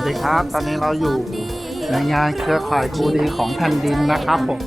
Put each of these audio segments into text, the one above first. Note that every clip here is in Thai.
สวัสดีครับ ตอนนี้เราอยู่ในงานเครือข่ายครูดีของแผ่นดินนะครับผม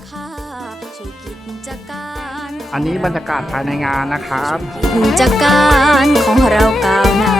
อันนี้บรรยากาศภายในงานนะครับกิจการของเราก้าวหน้า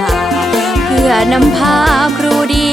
เพื่อนำพาครูดี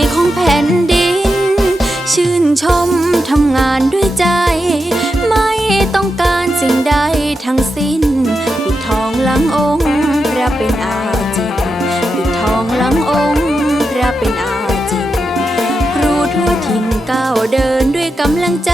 ก้าวเดินด้วยกำลังใจ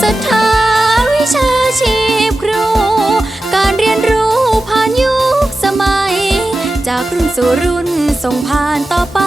ศรัทธาวิชาชีพครู การเรียนรู้ผ่านยุคสมัย จากรุ่นสู่รุ่นส่งผ่านต่อไป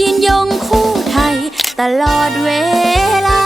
ยินยงคู่ไทย ตลอดเวลา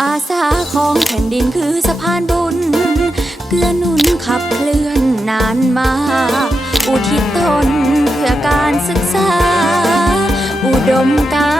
อาสาของแผ่นดินคือสะพานบุญ เกื้อหนุนขับเคลื่อนนานมา อุทิศตนเพื่อการศึกษา อุดมการ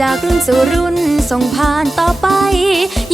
จากรุ่นสู่รุ่นส่งผ่านต่อไป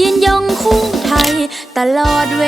ยินยงคู่ไทย ตลอดเว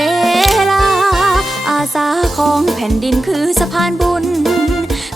ลา อาสาของแผ่นดินคือสะพานบุญ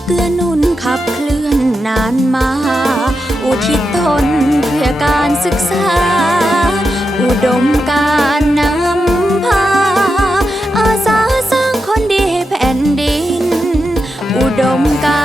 เกื้อหนุนขับเคลื่อนนานมา อุทิศตนเพื่อการศึกษา อุดมการนำพา อาสาสร้างคนดีให้แผ่นดิน อุดมการ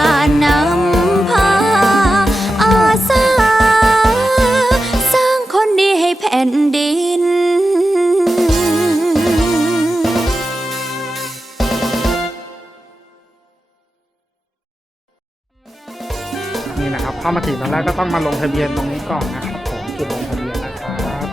นี่นะครับเข้ามาถึงตอนแรกก็ต้องมาลงทะเบียนตรงนี้ก่อนนะครับผมจุดลงทะเบียนนะครับ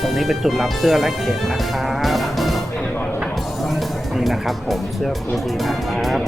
ตรงนี้เป็นจุดรับเสื้อและเข็มนะครับนี่นะครับผมเสื้อคูดีนะครับ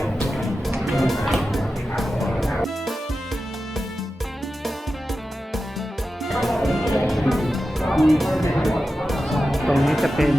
ตรงนี้จะเป็น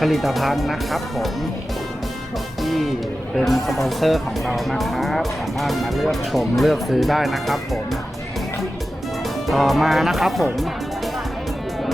ผลิตภัณฑ์นะครับผม ที่เป็นสปอนเซอร์ของเรานะครับ สามารถมาเลือกชมเลือกซื้อได้นะครับผมต่อมานะครับผม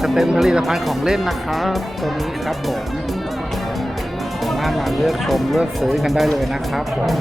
จะเป็นผลิตภัณฑ์ของเล่นนะครับ ตัวนี้ครับผมสามารถมาเลือกชมเลือกซื้อกันได้เลยนะครับผม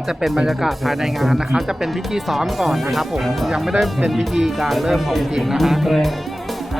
นี้จะเป็นบรรยากาศภายในงานนะครับ จะเป็นพิธีซ้อมก่อนนะครับ ผมยังไม่ได้เป็นพิธีการเริ่มของจริงนะฮะ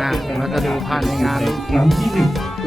อ่าเราจะดูภายในงาน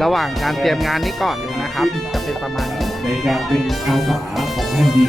ระหว่างการเตรียมงานนี้ก่อนนะครับ จะเป็นประมาณนี้ในการเป็นอาสาของท่านดี